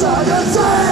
这个罪。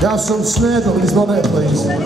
Have some snare in his monitor, please. Hey!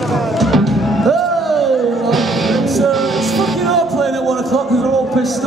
Uh, it's fucking all playing at one o'clock because we're all pissed off.